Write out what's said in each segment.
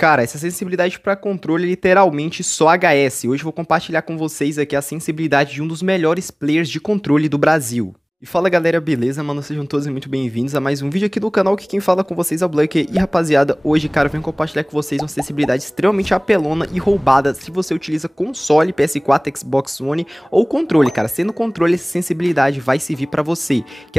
Cara, essa sensibilidade para controle é literalmente só HS. Hoje vou compartilhar com vocês aqui a sensibilidade de um dos melhores players de controle do Brasil. E fala galera, beleza? Mano, sejam todos muito bem-vindos a mais um vídeo aqui do canal que quem fala com vocês é o Blanker. E rapaziada, hoje, cara, eu venho compartilhar com vocês uma sensibilidade extremamente apelona e roubada se você utiliza console, PS4, Xbox One ou controle, cara. Sendo controle, essa sensibilidade vai servir pra você. Que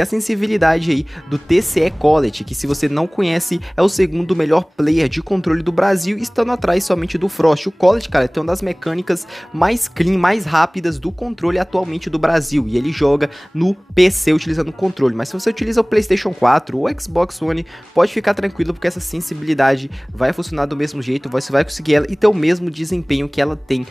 é a sensibilidade aí do TCE College, que se você não conhece, é o segundo melhor player de controle do Brasil, estando atrás somente do Frost. O College, cara, tem uma das mecânicas mais clean, mais rápidas do controle atualmente do Brasil. E ele joga no PC PC utilizando o controle, mas se você utiliza o PlayStation 4 ou Xbox One, pode ficar tranquilo porque essa sensibilidade vai funcionar do mesmo jeito, você vai conseguir ela e ter o mesmo desempenho que ela tem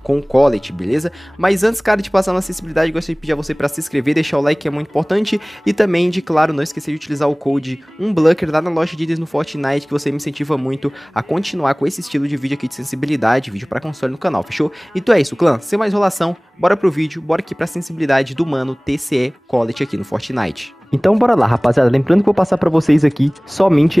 com o Quality, beleza? Mas antes, cara, de passar na sensibilidade, gostaria de pedir a você para se inscrever, deixar o like que é muito importante e também de, claro, não esquecer de utilizar o code UMBLUCKER lá na loja de itens no Fortnite, que você me incentiva muito a continuar com esse estilo de vídeo aqui de sensibilidade, vídeo para console no canal, fechou? Então é isso, clã, sem mais enrolação, bora pro vídeo, bora aqui pra sensibilidade do mano TCE Quality aqui no Fortnite. Então bora lá, rapaziada. Lembrando que vou passar para vocês aqui somente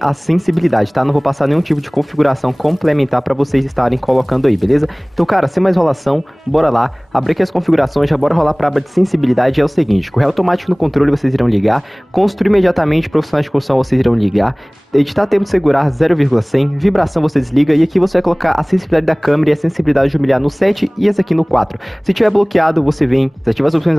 a sensibilidade, tá? Não vou passar nenhum tipo de configuração complementar para vocês estarem colocando aí, beleza? Então, cara, sem mais enrolação, bora lá. Abrir aqui as configurações, já bora rolar para aba de sensibilidade. É o seguinte, correio automático no controle vocês irão ligar, construir imediatamente, profissionais de construção vocês irão ligar, editar tempo de segurar 0,100, vibração você desliga e aqui você vai colocar a sensibilidade da câmera e a sensibilidade de humilhar no 7 e essa aqui no 4. Se tiver bloqueado, você vem, desativa as opções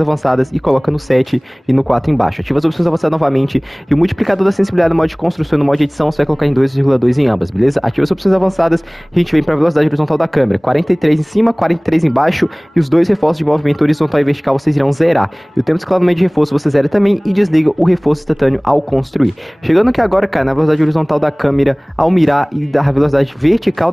avançadas e coloca no 7 e no 4 embaixo. Ativa as opções opções avançadas novamente. E o multiplicador da sensibilidade no modo de construção e no modo de edição você vai colocar em 2,2 em ambas, beleza? Ativa as opções avançadas e a gente vem para a velocidade horizontal da câmera. 43 em cima, 43 embaixo e os dois reforços de movimento horizontal e vertical vocês irão zerar. E o tempo de escalonamento de reforço você zera também e desliga o reforço instantâneo ao construir. Chegando aqui agora, cara, na velocidade horizontal da câmera ao mirar e da velocidade vertical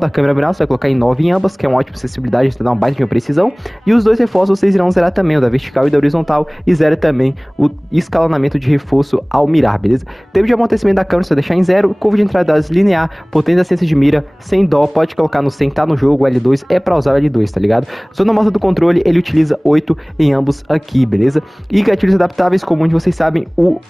da câmera mirar, você vai colocar em 9 em ambas, que é uma ótima sensibilidade, você dá uma baita de uma precisão. E os dois reforços vocês irão zerar também, o da vertical e da horizontal, e zera também o escalonamento de reforço ao mirar, beleza? Tempo de amortecimento da câmera você deixar em zero, curva de entradas linear, potência ciência de mira, sem dó, pode colocar no 100, tá no jogo, o L2 é pra usar o L2, tá ligado? Zona morta do controle, ele utiliza 8 em ambos aqui, beleza? E gatilhos adaptáveis, como vocês sabem, o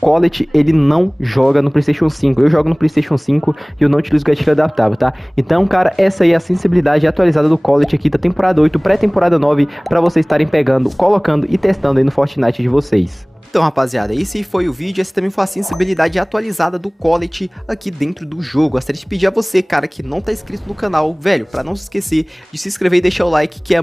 Collet, ele não joga no Playstation 5, eu jogo no Playstation 5 e eu não utilizo gatilho adaptável, tá? Então, cara, essa aí é a sensibilidade atualizada do Collet aqui da temporada 8, pré-temporada 9, para vocês estarem pegando, colocando e testando aí no Fortnite de vocês. Então, rapaziada, esse foi o vídeo, esse também foi a sensibilidade atualizada do Quality aqui dentro do jogo. Gostaria de pedir a você, cara, que não tá inscrito no canal, velho, para não se esquecer de se inscrever e deixar o like, que é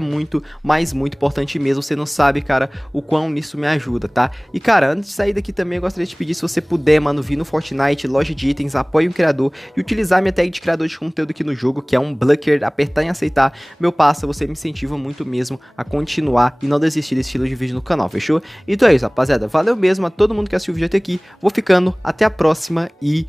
muito, mas muito importante mesmo. Você não sabe, cara, o quão isso me ajuda, tá? E, cara, antes de sair daqui também, eu gostaria de pedir, se você puder, mano, vir no Fortnite, loja de itens, apoie o criador e utilizar minha tag de criador de conteúdo aqui no jogo, que é um Blucker, apertar em aceitar, meu passa, você me incentiva muito mesmo a continuar e não desistir desse estilo de vídeo no canal, fechou? Então é isso, rapaziada, valeu mesmo a todo mundo que assistiu o vídeo até aqui. Vou ficando, até a próxima e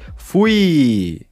fui!